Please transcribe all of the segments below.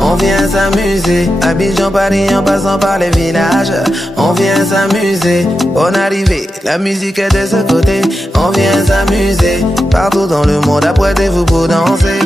on vient s'amuser. Abidjan, Paris, en passant par les villages, on vient s'amuser. Bonne arrivée, la musique est de ce côté, on vient s'amuser. Partout dans le monde, apprêtez-vous pour danser,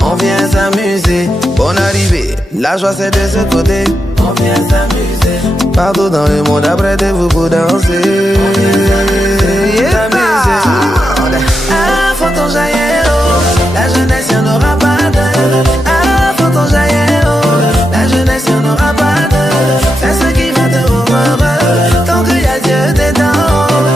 On vient s'amuser. Bonne arrivée, la joie c'est de ce côté. On vient s'amuser. Partout dans le monde, apprêtez-vous pour danser. Yeah. S'amuser.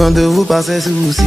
De vous par ses soucis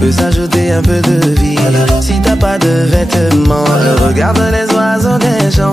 peut s'ajouter un peu de vie. Si t'as pas de vêtements, regarde les oiseaux des champs.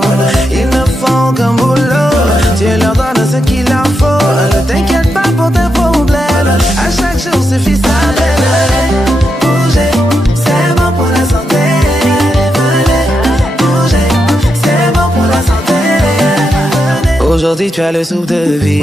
Aujourd'hui tu as le souffle de vie,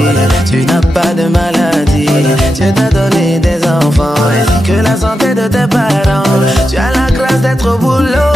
tu n'as pas de maladie, Dieu t'a donné des enfants que la santé de tes parents. Tu as la grâce d'être au boulot,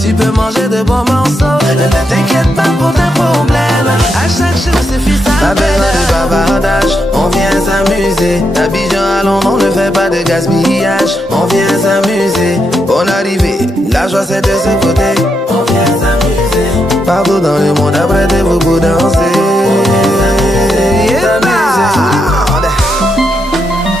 tu peux manger de bons morceaux. Ne t'inquiète pas pour tes problèmes, à chaque jour suffit sa Pas besoin de bavardage, on vient s'amuser. Abidjan à Londres, on ne fait pas de gaspillage, on vient s'amuser. Bonne arrivée, la joie c'est de ce côté,